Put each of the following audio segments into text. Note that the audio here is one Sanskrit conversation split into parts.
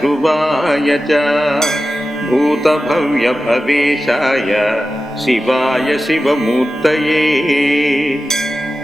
ध्रुवाय च भूतभव्यभवेशाय शिवाय शिवमूर्तये।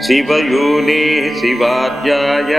शिवयोने शिवार्याय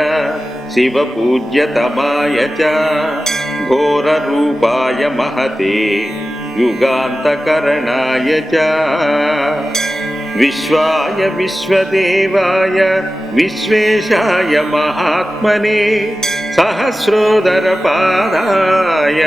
शिवपूज्यतमाय च घोररूपाय महते युगान्तकरणाय च। विश्वाय विश्वदेवाय विश्वेशाय महात्मने सहस्रोदरपादाय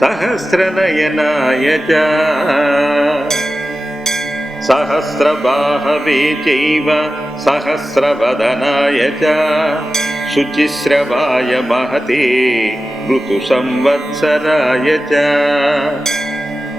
सहस्रनयनाय च सहस्रबाहवे चैव सहस्रवदनाय च शुचिस्रवाय महते ऋतुसंवत्सराय च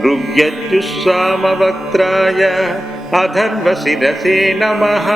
ऋग्यजुस्वामवक्त्राय अधर्वशिरसे नमः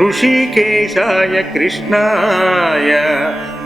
ऋषिकेशाय कृष्णाय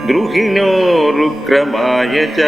द्रुहिणोरुक्रमाय च।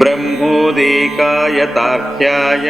ब्रह्मोदेकाय तार्क्याय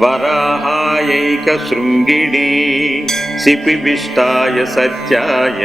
वराहायैकशृङ्गिणी सिपिविष्टाय सत्याय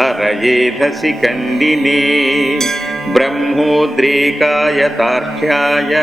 हरयेधसि कण्डिने। ब्रह्मोद्रेकाय तार्क्याय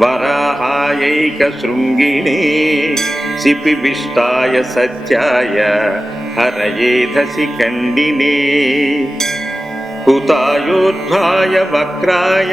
वराहायैकशृङ्गिणे सिपिविष्टाय सत्याय हरयेधसि कण्डिने। हुतायोद्धाय वक्राय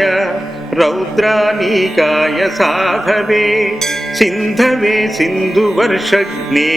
रौद्रानीकाय साधवे सिन्धवे सिन्धुवर्षग्ने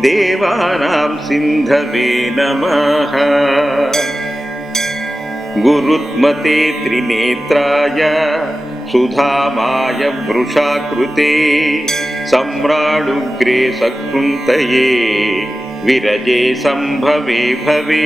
देवानां सिन्धवे नमः। गुरुत्मते त्रिनेत्राय सुधामाय वृषाकृते सम्राडुग्रे सकृन्तये विरजे सम्भवे भवे।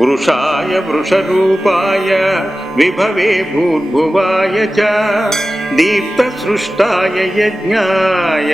वृषाय वृषरूपाय विभवे भूर्भुवाय च दीप्तसृष्टाय यज्ञाय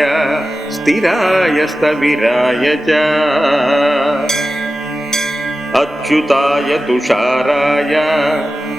स्थिराय स्थविराय च। अच्युताय तुषाराय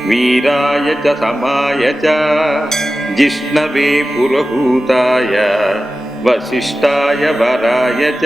वीराय च समाय च जिष्णवे पुरहूताय वसिष्ठाय वराय च।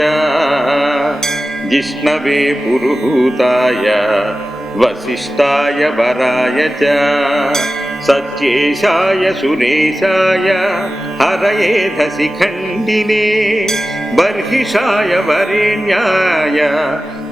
जिष्णवे पुरुहूताय। वसिष्ठाय वराय च। सच्चेशाय सुरेशाय। हरयेधसि खण्डिने। बर्हिषाय वरेण्याय।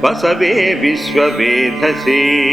वसवे विश्ववेधसे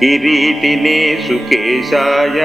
किरीटिने सुकेशाय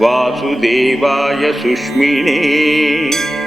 वासुदेवाय सुष्मिणे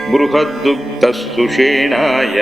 बृहद्दुग्धस्तुषेणाय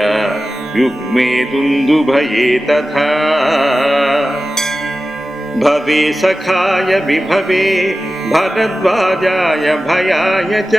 युग्मे दुन्दुभये तथा। भवे सखाय विभवे भरद्वाजाय भयाय च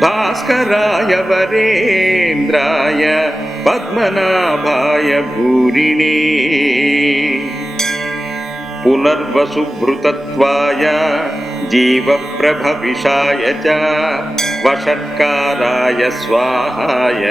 भास्कराय वरेन्द्राय पद्मनाभाय भूरिणे। पुनर्वसुभृतत्वाय जीवप्रभविषाय च वषट्काराय स्वाहाय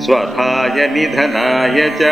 स्वधाय निधनाय च।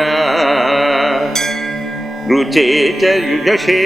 रुचे च युजषे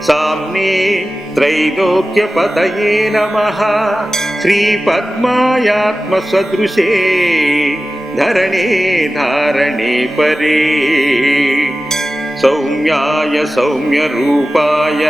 साम्ने त्रैलोक्यपतये नमः। श्रीपद्मायात्मसदृशे धरणे धारणे परे सौम्याय सौम्यरूपाय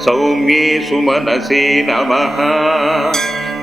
सौम्ये सुमनसे नमः।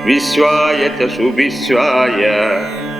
विश्वाय च सुविश्वाय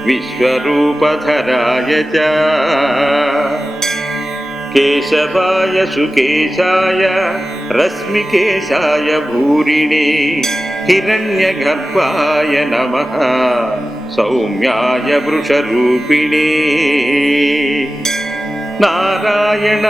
विश्वरूपधराय च। केशवाय सुकेशाय रश्मिकेशाय भूरिणे हिरण्यगर्भाय नमः। सौम्याय वृषरूपिणे नारायणाग्रवपुषे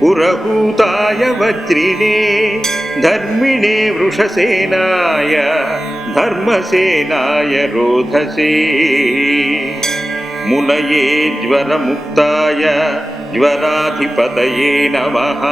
पुरहूताय वज्रिणे धर्मिणे वृषसेनाय धर्मसेनाय रोधसे। मुनये ज्वरमुक्ताय ज्वराधिपतये नमः।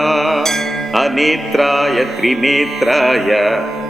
अनेत्राय त्रिनेत्राय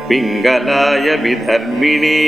पिङ्गलाय विधर्मिणे।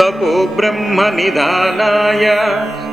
तपो ब्रह्मनिधानाय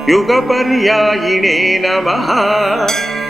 युगपर्यायिणे नमः।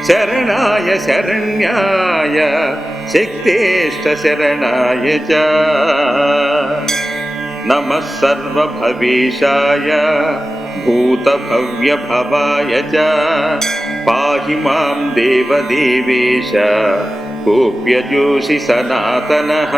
शरणाय शरण्याय शक्तेष्टशरणाय च। नमः सर्वभवेशाय भूतभव्यभवाय च। पाहि मां देवदेवेश कोऽप्यजोषि सनातनः।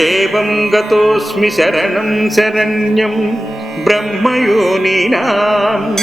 एवं गतोऽस्मि शरणं शरण्यं ब्रह्मयोनीनां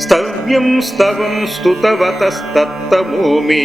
स्तव्यं स्तवं स्तुतवतस्तत्तमो मे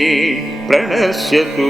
प्रणश्यतु।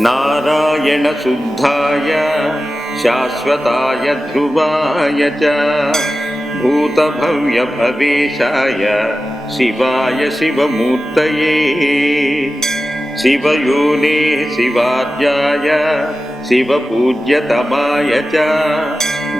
नारायणशुद्धाय शाश्वताय ध्रुवाय च भूतभव्यभवेशाय शिवाय शिवमूर्तये शिवयोनेः शिवार्याय शिवपूज्यतमाय च।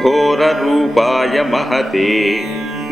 घोररूपाय महते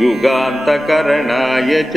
युगान्तकरणाय च।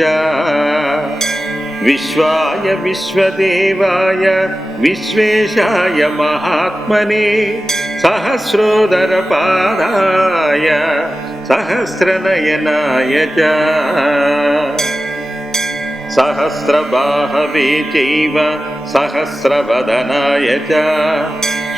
विश्वाय विश्वदेवाय विश्वेशाय महात्मने सहस्रोदरपादाय सहस्रनयनाय च सहस्रबाहवे चैव सहस्रवदनाय च।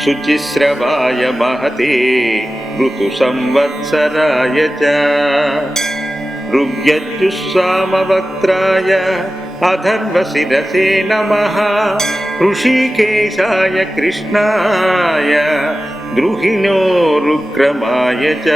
शुचिश्रवाय महते ऋतुसंवत्सराय च। ऋग्यजुस्वामवक्त्राय अधर्वशिरसे नमः। ऋषिकेशाय कृष्णाय द्रुहिणोरुक्रमाय च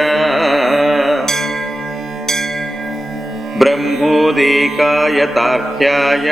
ब्रह्मोदेकाय तार्क्याय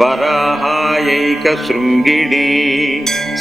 वराहायैकशृङ्गिणी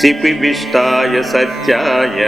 शिपिविष्टाय सत्याय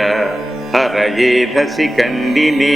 हरयेधसि कण्डिने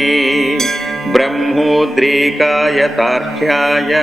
ब्रह्मोद्रेकाय तार्क्याय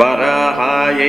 वराहायैकशृङ्गिणे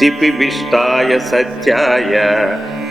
शिपिविष्टाय सत्याय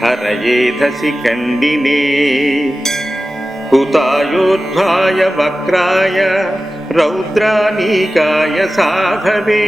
हरयेधसि कण्डिने हुतायोद्धाय वक्राय रौद्रानीकाय साधवे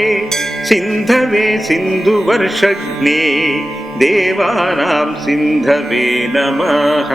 सिन्धवे सिन्धुवर्षग्ने देवानां सिन्धवे नमः।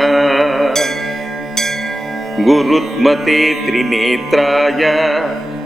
गुरुत्मते त्रिनेत्राय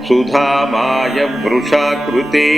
सुधामाय वृषाकृते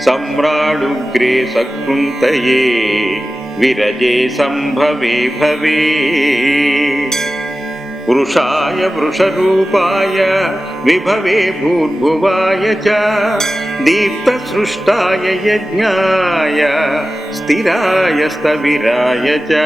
सम्राडुग्रे सकृन्तये विरजे सम्भवे भवे वृषाय वृषरूपाय विभवे भूर्भुवाय च दीप्तसृष्टाय यज्ञाय स्थिराय स्थविराय च।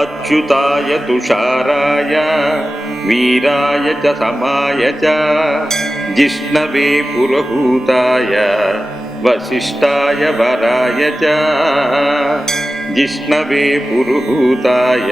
अच्युताय तुषाराय वीराय च समाय च जिष्णवे पुरहूताय वसिष्ठाय वराय च जिष्णवे पुरुहूताय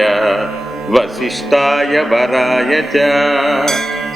वसिष्ठाय वराय च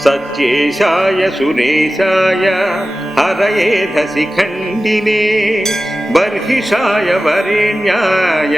सच्चेशाय सुरेशाय हरयेधसि खण्डिने बर्हिषाय वरेण्याय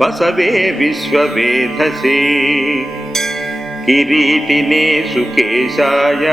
वसवे विश्ववेधसे किरीटिने सुकेशाय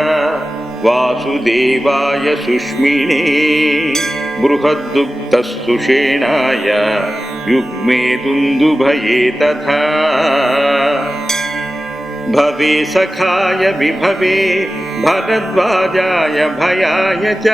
वासुदेवाय सुष्मिणे बृहद्दुग्धस्तुषेणाय युग्मे दुन्दुभये तथा। भवे सखाय विभवे भरद्वाजाय भयाय च।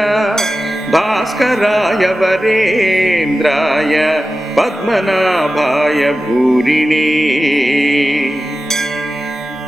भास्कराय वरेन्द्राय पद्मनाभाय भूरिणे।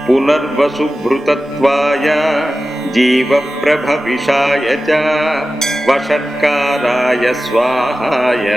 पुनर्वसुभृतत्वाय जीवप्रभविषाय च। वषट्काराय स्वाहाय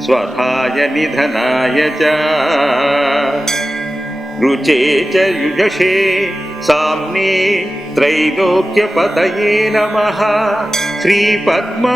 स्वधाय निधनाय च। रुचे च युजषे साम्ने त्रैलोक्यपतये नमः। श्रीपद्मायात्मसदृशे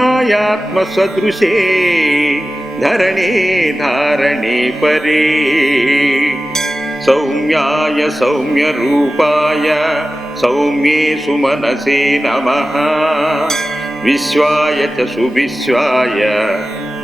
धरणे धारणे परे। सौम्याय सौम्यरूपाय सौम्ये सुमनसे नमः। विश्वाय च सुविश्वाय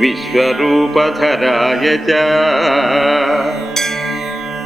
विश्वरूपधराय च।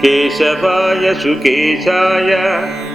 केशवाय सुकेशाय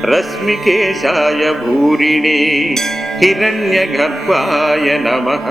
रश्मिकेशाय भूरिणे हिरण्यगर्भाय नमः।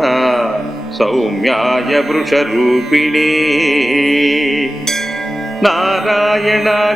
सौम्याय वृषरूपिणे। नारायणाग्रवपुषे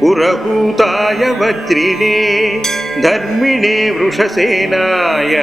पुरहूताय वज्रिणे धर्मिणे वृषसेनाय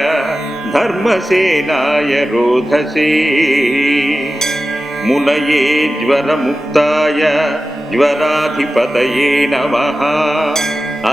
धर्मसेनाय रोधसे। मुनये ज्वरमुक्ताय ज्वराधिपतये नमः।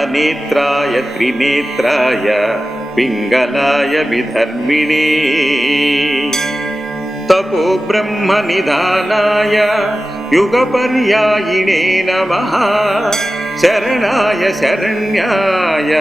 अनेत्राय त्रिनेत्राय पिङ्गलाय विधर्मिणे। तपो ब्रह्मनिधानाय युगपर्यायिणे नमः। शरणाय शरण्याय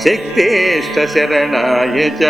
शक्तेष्टशरणाय च।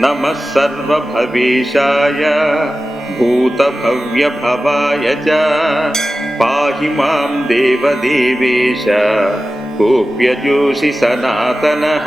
नमः सर्वभवेशाय भूतभव्यभवाय च। पाहि मां देवदेवेश कोऽप्यजोषि सनातनः।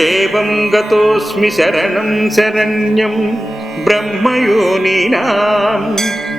एवं गतोऽस्मि शरणं शरण्यं ब्रह्मयोनीनां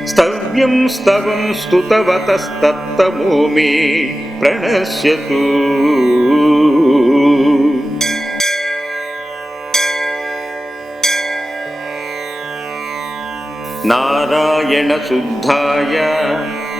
स्तव्यं स्तवं स्तुतवतस्तत्तमो मे प्रणश्यतु। नारायणशुद्धाय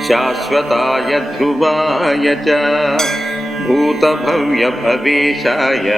शाश्वताय ध्रुवाय च भूतभव्यभवेशाय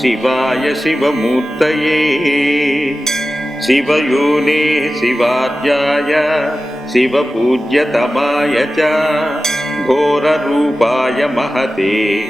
शिवाय शिवमूर्तये शिवयोने शिवार्याय, शिवपूज्यतमाय च। घोररूपाय महते,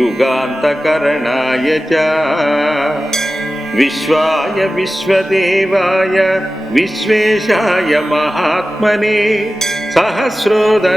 युगान्तकरणाय च। विश्वाय विश्वदेवाय, विश्वेशाय महात्मने, सहस्रोदरपादाय,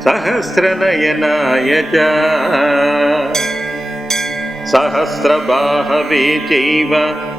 सहस्रनयनाय च। सहस्रबाहवे चैव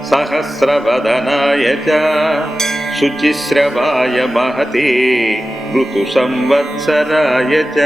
सहस्रवदनाय च शुचिस्रवाय महते ऋतुसंवत्सराय च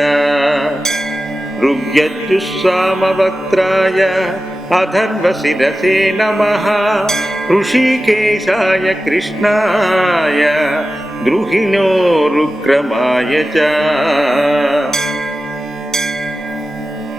ऋग्यजुस्वामवक्त्राय अधर्वशिरसे नमः ऋषिकेशाय कृष्णाय द्रुहिणोरुक्रमाय च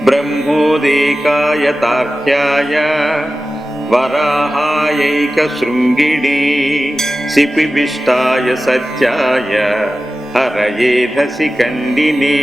ब्रह्मोदेकाय वराहायैकशृङ्गिणी सिपिविष्टाय सत्याय हरयेधसि कण्डिने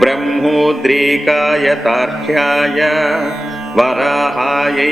ब्रह्मोद्रेकाय तार्क्याय वराहायैकशृङ्गिणे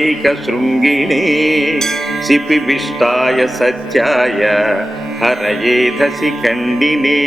हरयेधसि कण्डिने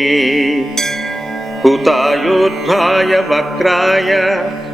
हुतायोद्धाय वक्राय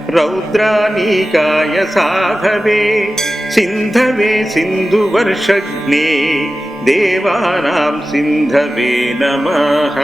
रौद्रानीकाय साधवे सिन्धवे सिन्धुवर्षग्ने देवानां सिन्धवे नमः।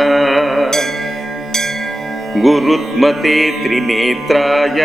गुरुत्मते त्रिनेत्राय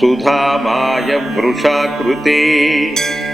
सुधामाय वृषाकृते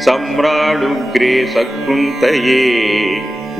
सम्राडुग्रे सकृन्तये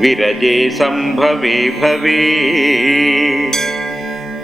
विरजे सम्भवे भवे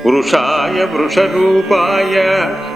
वृषाय वृषरूपाय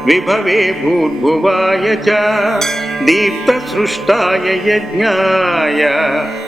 विभवे भूर्भुवाय च दीप्तसृष्टाय यज्ञाय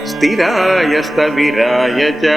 स्थिराय स्थविराय च।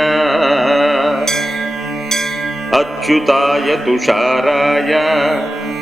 अच्युताय तुषाराय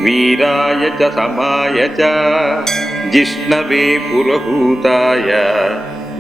वीराय च समाय च जिष्णवे पुरहूताय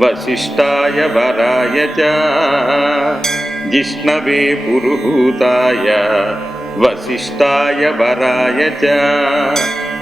वसिष्ठाय वराय च जिष्णवे पुरुहूताय वसिष्ठाय वराय च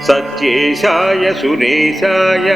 सत्येशाय सुरेशाय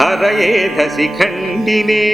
हरयेधसि खण्डिने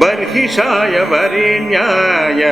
बर्हिषाय वरेण्याय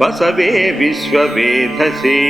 वसवे विश्ववेधसे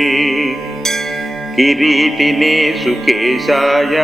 किरीटिने सुकेशाय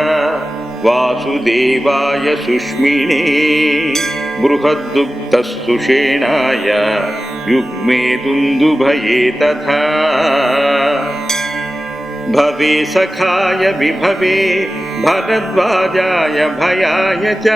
वासुदेवाय सुष्मिणे बृहद्दुग्धस्तुषेणाय युग्मे दुन्दुभये तथा। भवे सखाय विभवे भरद्वाजाय भयाय च।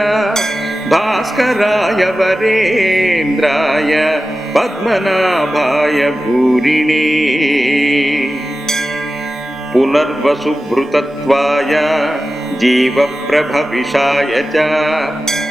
भास्कराय वरेन्द्राय पद्मनाभाय भूरिणे। पुनर्वसुभृतत्वाय जीवप्रभविषाय च।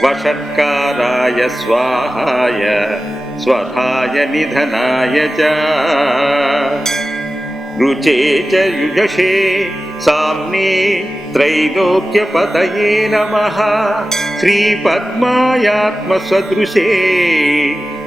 वषट्काराय स्वाहाय स्वधाय निधनाय च। रुचे च युजषे साम्ने त्रैलोक्यपतये नमः। श्रीपद्मायात्मसदृशे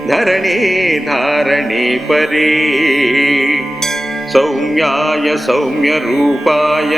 धरणे धारणे परे। सौम्याय सौम्यरूपाय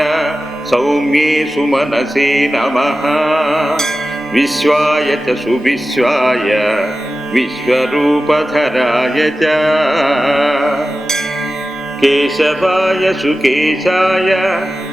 सौम्ये सुमनसे नमः। विश्वाय च सुविश्वाय विश्वरूपधराय च। केशवाय सुकेशाय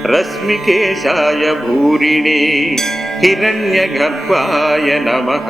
रश्मिकेशाय भूरिणे हिरण्यगर्भाय नमः।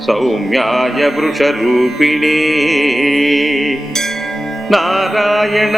सौम्याय वृषरूपिणे। नारायणाग्रवपुषे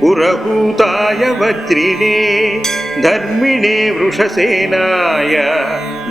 पुरहूताय वज्रिणे धर्मिणे वृषसेनाय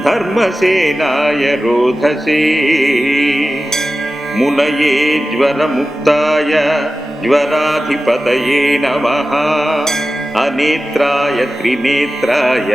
धर्मसेनाय रोधसे। मुनये ज्वरमुक्ताय ज्वराधिपतये नमः। अनेत्राय त्रिनेत्राय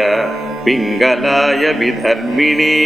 पिङ्गलाय विधर्मिणे।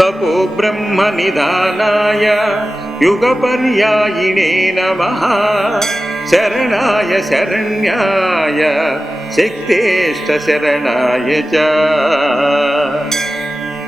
तपो ब्रह्मनिधानाय युगपर्यायिणे नमः शरणाय शरण्याय शक्तेष्टशरणाय च।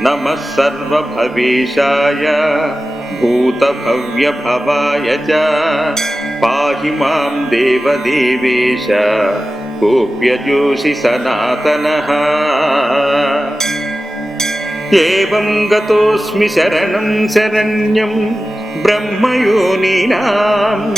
नमः सर्वभवेशाय भूतभव्यभवाय च। पाहि मां देवदेवेश कोऽप्यजोषि सनातनः। एवं गतोऽस्मि शरणं शरण्यं ब्रह्मयोनीनां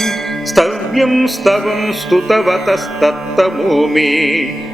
स्तव्यं स्तवं स्तुतवतस्तत्तमो मे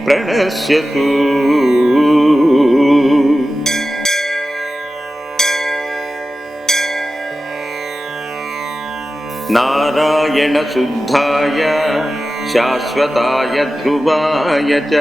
प्रणश्यतु। नारायणशुद्धाय शाश्वताय ध्रुवाय च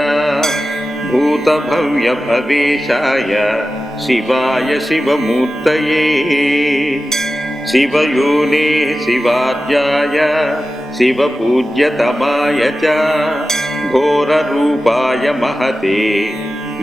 भूतभव्यभवेशाय शिवाय शिवमूर्तये शिवयोने शिवार्याय, शिवपूज्यतमाय च। घोररूपाय महते,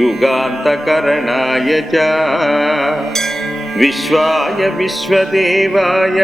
युगान्तकरणाय च। विश्वाय विश्वदेवाय,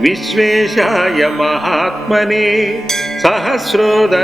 विश्वेशाय महात्मने, सहस्रोदरपादाय,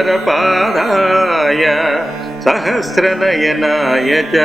सहस्रनयनाय च।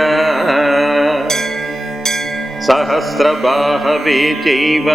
सहस्रबाहवे चैव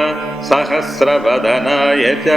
सहस्रवदनाय च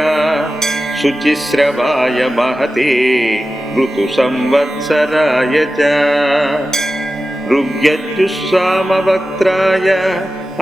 शुचिश्रवाय महते ऋतुसंवत्सराय च ऋग्यजुस्वामवक्त्राय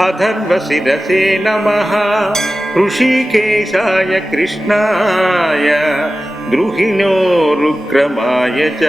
अधर्वशिरसे नमः ऋषिकेशाय कृष्णाय द्रुहिणोरुक्रमाय च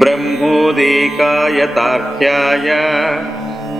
ब्रह्मोदेकाय तार्क्याय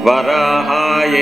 वराहायैकशृङ्गिणे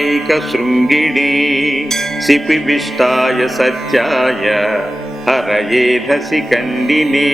शिपिविष्टाय सत्याय हरयेधसि कण्डिने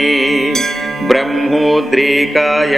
ब्रह्मोद्रेकाय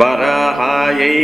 वराहायैकशृङ्गिणे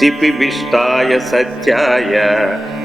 शिपिविष्टाय सत्याय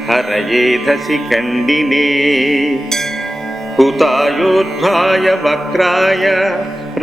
हरयेधसि खण्डिने हुतायोद्धाय वक्राय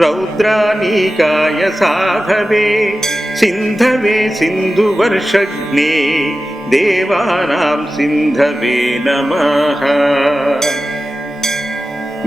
रौद्रानीकाय साधवे सिन्धवे सिन्धुवर्षग्ने देवानां सिन्धवे नमः।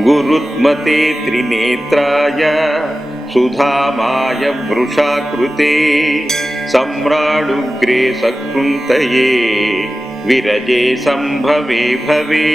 गुरुत्मते त्रिनेत्राय सुधामाय वृषाकृते सम्राडुग्रे सकृन्तये विरजे सम्भवे भवे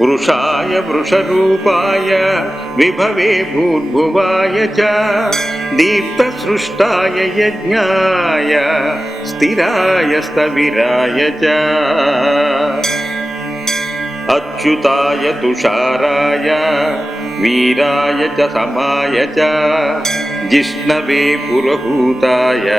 वृषाय वृषरूपाय विभवे भूर्भुवाय च दीप्तसृष्टाय यज्ञाय स्थिराय स्थविराय च। अच्युताय तुषाराय वीराय च समाय च जिष्णवे पुरहूताय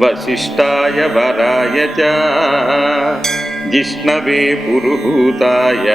वसिष्ठाय वराय च जिष्णवे पुरुहूताय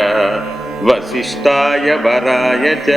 वसिष्ठाय वराय च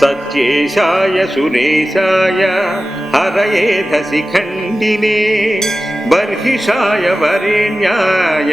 सत्येशाय सुरेशाय हरयेधसि खण्डिने बर्हिषाय वरेण्याय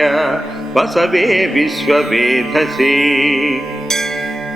वसवे विश्ववेधसे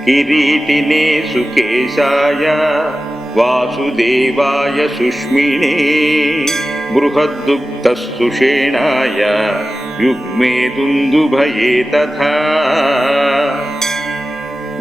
किरीटिने सुकेशाय वासुदेवाय सुष्मिणे बृहद्दुग्धस्तुषेणाय युग्मे दुन्दुभये तथा।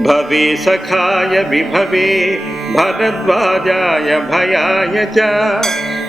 भवे सखाय विभवे भरद्वाजाय भयाय च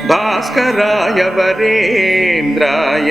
भास्कराय वरेन्द्राय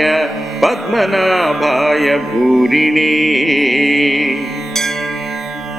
पद्मनाभाय भूरिणे।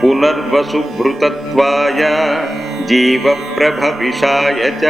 पुनर्वसुभृतत्वाय जीवप्रभविषाय च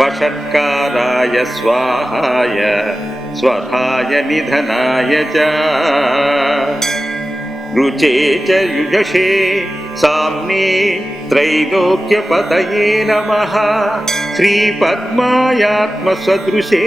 वषट्काराय स्वाहाय स्वधाय निधनाय च। रुचे च युजषे साम्ने त्रैलोक्यपतये नमः। श्रीपद्मायात्मसदृशे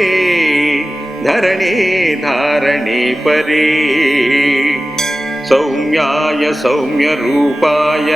धरणे धारणे परे। सौम्याय सौम्यरूपाय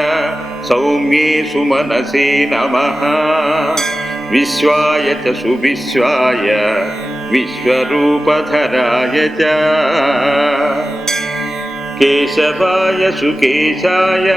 सौम्ये सुमनसे नमः। विश्वाय च सुविश्वाय विश्वरूपधराय च। केशवाय सुकेशाय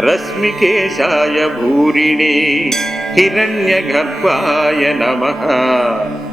रश्मिकेशाय भूरिणे हिरण्यगर्भाय नमः।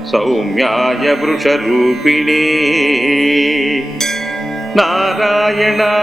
सौम्याय वृषरूपिणे नारायणाग्रवपुषे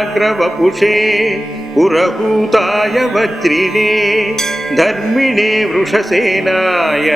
पुरहूताय वज्रिणे धर्मिणे वृषसेनाय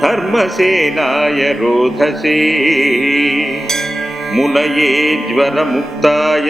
धर्मसेनाय रोधसे। मुनये ज्वरमुक्ताय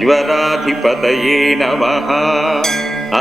ज्वराधिपतये नमः।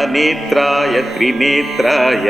अनेत्राय त्रिनेत्राय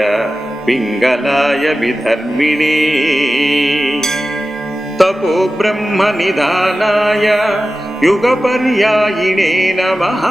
पिङ्गलाय विधर्मिणे तपो ब्रह्मनिधानाय युगपर्यायिणे नमः।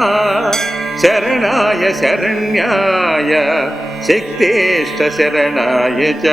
शरणाय शरण्याय शक्तेष्टशरणाय च।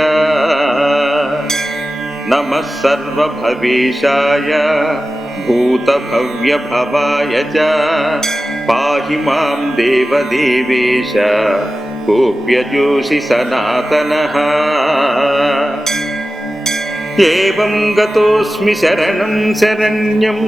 नमः सर्वभवेशाय भूतभव्यभवाय च। पाहि मां देवदेवेश कोऽप्यजोषि सनातनः एवं गतोऽस्मि शरणं शरण्यं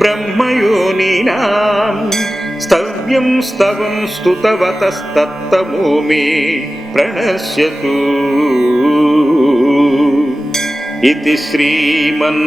ब्रह्मयोनीनां स्तव्यं स्तवं स्तुतवतस्तत्तमो मे प्रणश्यतु इति श्रीमन्महाभारते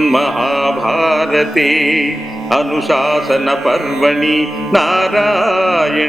अनुशासनपर्वणि नारायणस्तोत्रं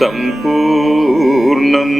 सम्पूर्णम्